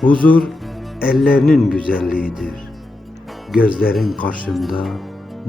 Huzur ellerinin güzelliğidir. Gözlerin karşımda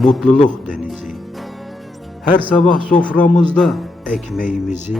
mutluluk denizi. Her sabah soframızda ekmeğimizi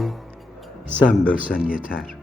sen bölsen yeter.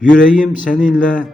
Yüreğim seninle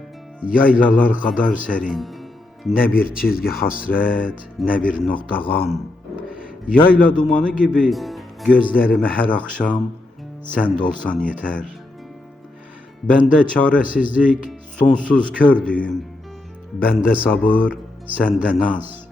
yaylalar kadar serin. Ne bir çizgi hasret, ne bir nokta gam. Yayla dumanı gibi gözlerime her akşam sen dolsan yeter. Bende çaresizlik, sonsuz kördüğüm. Bende sabır, sende naz.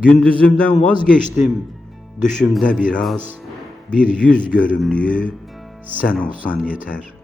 Gündüzümden vazgeçtim, düşümde biraz, bir yüz görümlüğü sen olsan yeter.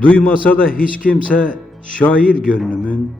Duymasa da hiç kimse şair gönlümün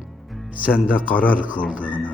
sende karar kıldığını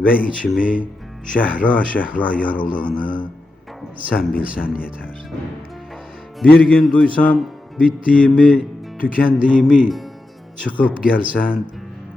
ve içimi şehra şehra yarıldığını sen bilsen yeter. Bir gün duysan bittiğimi, tükendiğimi çıkıp gelsen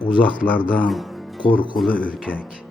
uzaklardan korkulu ürkek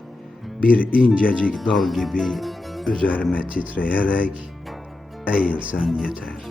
bir incecik dal gibi üzerime titreyerek eğilsen yeter.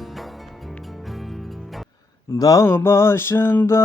Dağ başında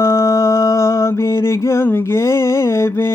bir gül gibi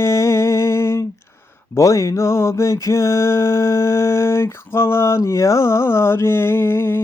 Boynu bükük kalan yarim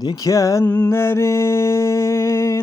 Dikenlerin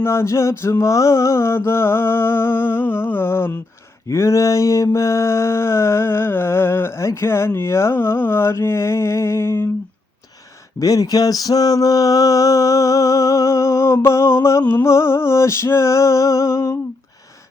acıtmadan Yüreğime eken yarim. Bir kez sana bağlanmışım.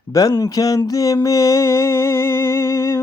Ben kendimi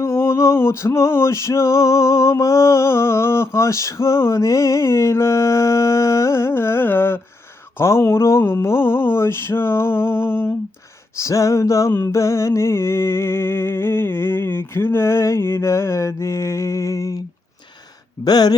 unutmuşum ah aşkın ile kavrulmuşum. Sevdan beni kül eyledi. Berivanım,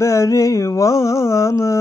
berivanım.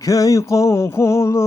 Köy kokulu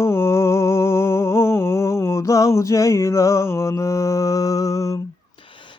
dağ ceylanım.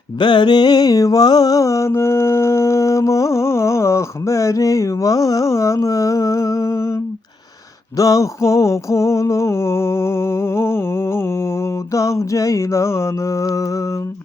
Berivanım, ah berivanım Dağ kokulu dağ ceylanım